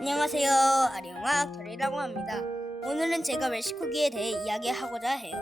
안녕하세요. 아리영아 결이라고 합니다. 오늘은 제가 웰시코기에 대해 이야기하고자 해요.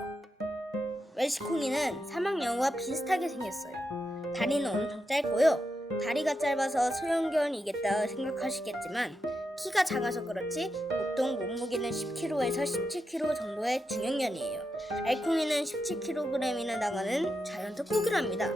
웰시코기는 사막여우와 비슷하게 생겼어요. 다리는 엄청 짧고요. 다리가 짧아서 소형견이겠다 생각하시겠지만 키가 작아서 그렇지 보통 몸무게는 10kg에서 17kg 정도의 중형견이에요. 알콩이는 17kg이나 나가는 자이언트 코기랍니다.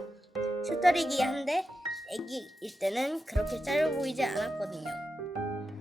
슛다리기 한데 애기일 때는 그렇게 짧아 보이지 않았거든요.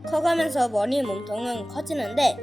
커가면서 머리 몸통은 커지는데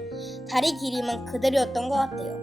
다리 길이만 그대로였던 것 같아요.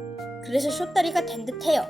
그래서 숏다리가 된 듯해요.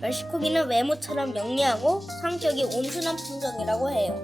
멸시코기는 외모처럼 명리하고 성격이 온순한 품종이라고 해요.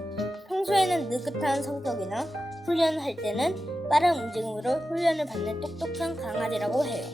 평소에는 느긋한 성격이나 훈련할 때는 빠른 움직임으로 훈련을 받는 똑똑한 강아지라고 해요.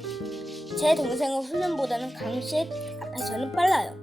제 동생은 훈련보다는 강식 앞에서는 빨라요.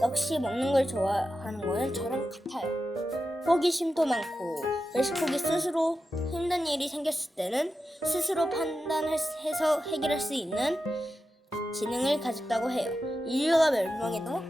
역시 먹는 걸 좋아하는 거는 저랑 같아요. 호기심도 많고 멸시코기 스스로 힘든 일이 생겼을 때는 스스로 판단해서 해결할 수 있는 지능을 가졌다고 해요. 인류가 멸망해도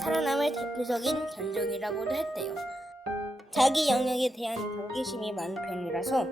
살아남을 대표적인 견종이라고도 했대요. 자기 영역에 대한 호기심이 많은 편이라서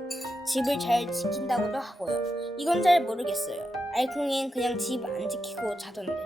집을 잘 지킨다고도 하고요. 이건 잘 모르겠어요. 알콩이는 그냥 집 안 지키고 자던데.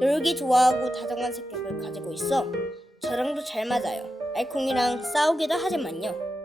놀기 좋아하고 다정한 성격을 가지고 있어 저랑도 잘 맞아요. 알콩이랑 싸우기도 하지만요.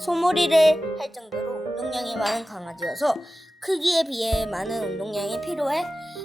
소몰이를 할 정도로 운동량이 많은 강아지여서 크기에 비해 많은 운동량이 필요해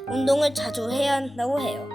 운동을 자주 해야 한다고 해요.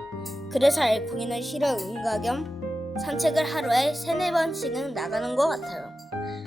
그래서 알콩이는 실어 응가 겸 산책을 하루에 세네 번씩은 나가는 것 같아요.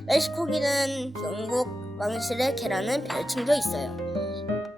멜시코기는 영국 왕실의 개라는 별칭도 있어요.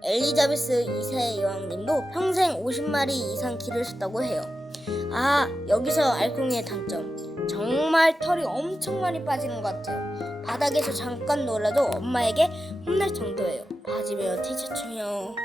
엘리자베스 2세 여왕님도 평생 50마리 이상 기르셨다고 해요. 아, 여기서 알콩이의 단점. 정말 털이 엄청 많이 빠지는 것 같아요. 바닥에서 잠깐 놀아도 엄마에게 혼날 정도예요. 바지며 티셔츠며.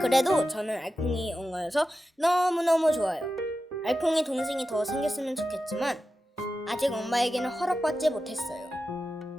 그래도 저는 알콩이 엄마여서 너무너무 좋아요. 알콩이 동생이 더 생겼으면 좋겠지만 아직 엄마에게는 허락받지 못했어요.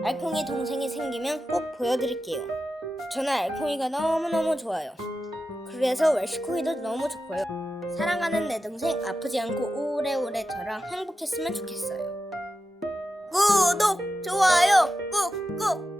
알콩이 동생이 생기면 꼭 보여드릴게요. 저는 알콩이가 너무너무 좋아요. 그래서 웰시코이도 너무 좋고요. 사랑하는 내 동생 아프지 않고 오래오래 저랑 행복했으면 좋겠어요. 구독, 좋아요, 꾹꾹